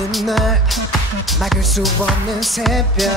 어느 날 막을 수 없는 새벽.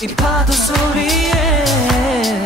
이 파도 소리에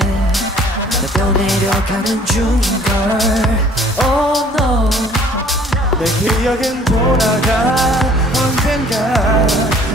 나 내려가는 중인걸. Oh no. 내 기억은 돌아가. 언젠가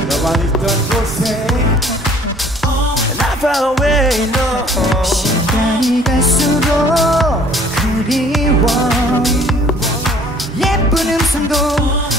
너만 있던 곳에. Not far away no. 시간이 갈수록 그리워. 예쁜 음성도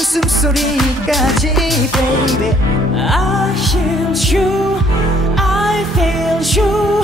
숨소리까지 baby. I hear you, I feel you.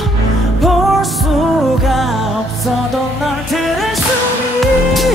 볼 수가 없어도 널 들을 수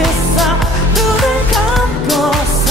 있어. 눈을 감고서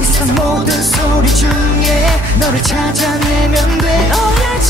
이 세상 모든 소리 중에 너를 찾아내면 돼. 너의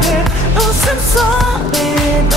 작은 웃음소리도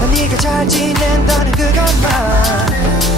난 네가 잘 지낸다는 그것만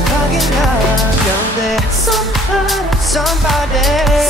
확인하 면 돼 Somebody, Somebody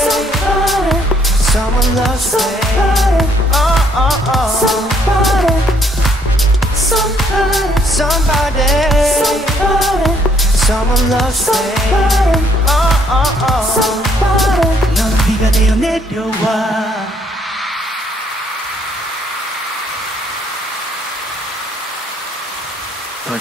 somebody, Someone loves me somebody, oh, oh, oh. somebody, somebody, Somebody somebody, Someone loves me somebody, oh, oh, oh. somebody. 너는 비가 되어 내려와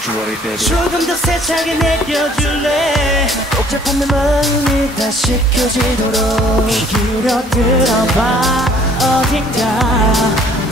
조금 더 세차게 내려줄래? 복잡한 내 마음이 다시 켜지도록 귀 기울여 들어봐. 어딘가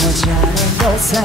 머지않은 곳에.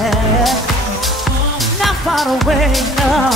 Not far away no.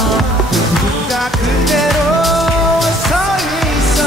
나 그대로 서 있어?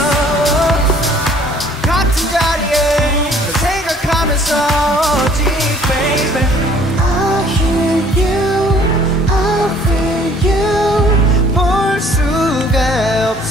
같은 자리에 널 생각하면서. Deep baby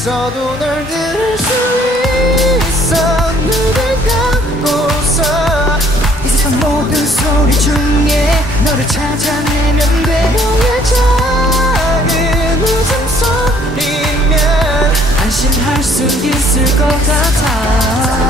없어도 널 들을 수 있어. 눈을 감고서 이 세상 모든 소리 중에 너를 찾아내면 돼. 너의 작은 웃음소리면 안심할 수 있을 것 같아.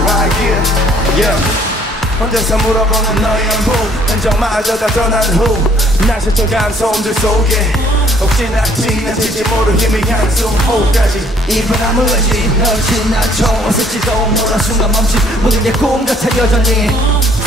Right here. Yeah. 혼자서 물어보는 너의 안부 흔적마저 다 떠난 후날 스쳐 감성들 속에 혹시나 지나칠지 모를 희미한 숨 호까지. 이바람을 왠지 널 지나쳐 어슬지도 모른 순간 멈춘 모든 게 꿈 같아 여전히.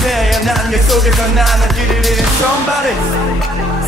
태어난 게 속에서 나는 길을 잃은 somebody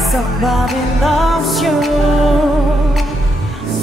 Somebody loves you.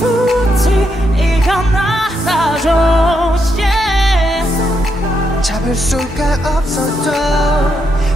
굳이 이건 알아줘. Yeah. 잡을 수가 없어도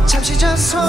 잠시 전솔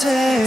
곁에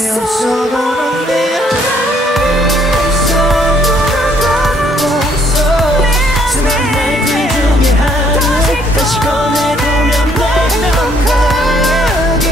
날들 중에 하루 다시 꺼내보면 돼 행복하게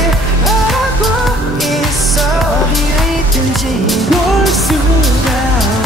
바라고 있어 어디에 있든지 볼 수가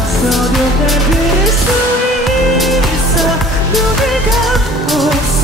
없어도 날 들을 수 있어 눈을 감고서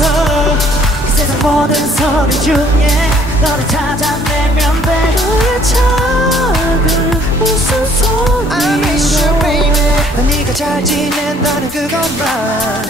이 세상 모든 소리 중에 너를 찾아내면 돼 너의 작은 웃음 소리로 I miss you baby. 난 네가 잘 지낸다는 그것만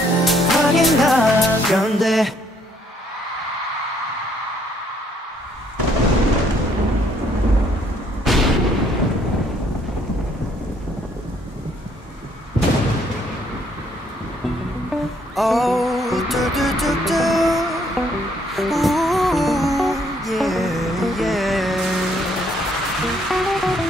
확인하면 돼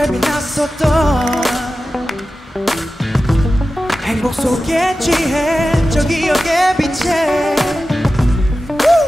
반짝잡결이 났었던 행복 속에 취해 저 기억의 빛에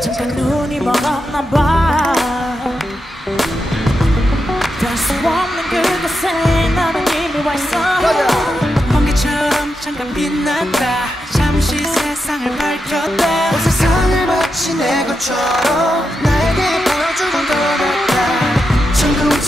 잠깐 눈이 멀었나 봐. 잠깐 빛났다. 잠시 세상을 밝혔다. 온 세상을 마치 내 것처럼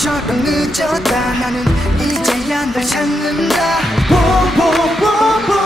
친구처럼 늦었다. 나는 이제야 널 찾는다. 보보보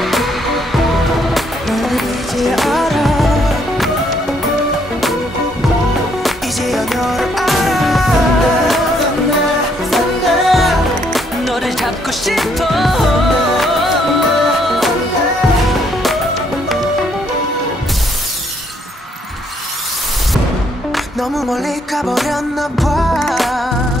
너무 멀리 가버렸나 봐.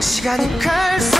시간이 갈수록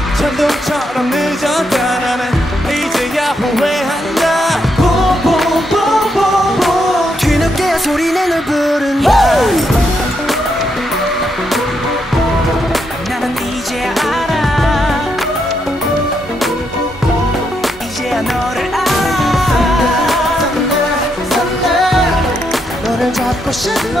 싶어.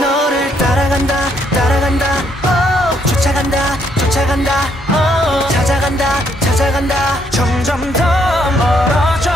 너를 따라간다 따라간다. oh. 쫓아간다 쫓아간다. oh. 찾아간다 찾아간다. 점점 더 멀어져.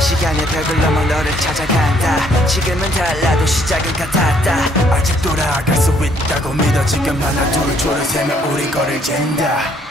시간의 벽을 넘어 너를 찾아간다. 지금은 달라도 시작은 같았다. 아직 돌아갈 수 있다고 믿어 지금 하나 둘 줄을 세며 우리 거를 잰다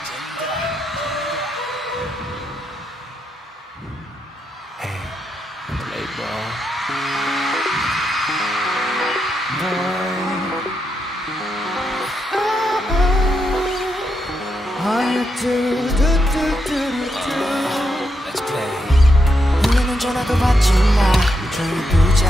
우리는 전화도 받지 마. 조용히 두자.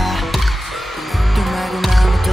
또 말고 아무도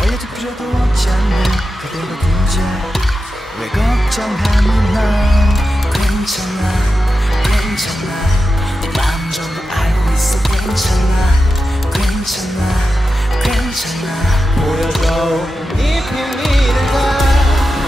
알려줄 필요도 없잖아 그대로 두자. 왜 걱정하니 너 괜찮아 괜찮아. 네 마음 전부 있어. 괜찮아 괜찮아 괜찮아. 보여줘. 이 비밀을 다.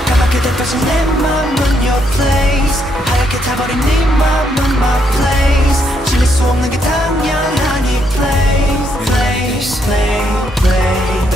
까맣게 덮여진 내 맘은 your place. 하얗게 타버린 네 맘은 my place. 질릴 수 없는 게 당연하니 place. place play play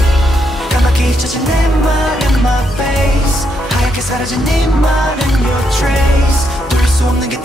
까맣게 잊혀진 내 말은 my face. 하얗게 사라진 네 말은 your trace. 돌릴 수 없는 게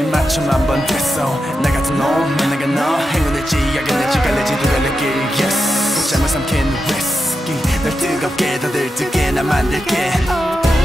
정리됐어 이 맞춤 한번 됐어. 나 같은 놈 내가 너 행운을지 야근을지 갈래지도 갈래길 yes. 잠을 삼킨 위스키 널 뜨겁게 더 들뜨게 나 만들게.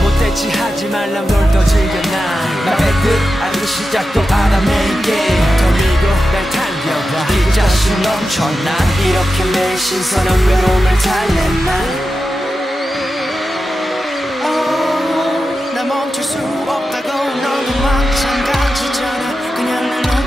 못됐지 하지 말람 널더 즐겨나 맘의 뜻 아직 시작도 안한 내게. 더 밀고 날 달려봐 이 자신 넘쳐 난 이렇게 매일 신선한 외로움을 달래 난나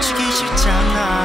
놓치기 싫잖아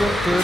만큼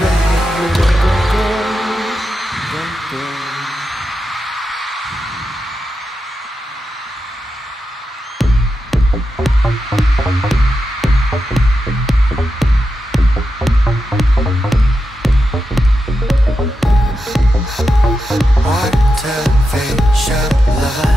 Artificial lover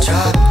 처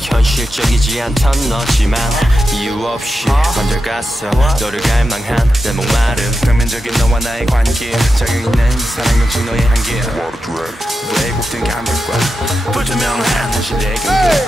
현실적이지 않던 너지만 이유 없이 먼저 갔어 너를 갈망한 내 목마름. 표면적인 너와 나의 관계. 자유있는 사랑 역시 너의 한계 왜곡된 감각과 불투명한 현실의 경계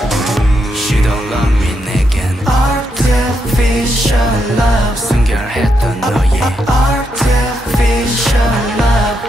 She don't love me 내겐 Artificial love. 순결했던 너의 Artificial love.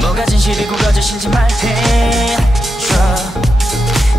뭐가 진실이고 거짓인지 말해. Trust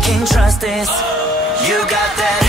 Can't trust this. You got that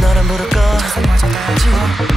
너란 부를 거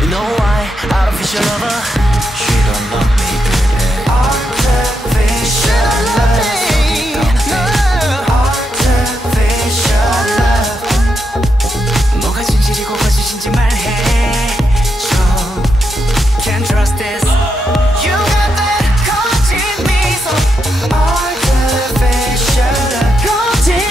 You know why, artificial lover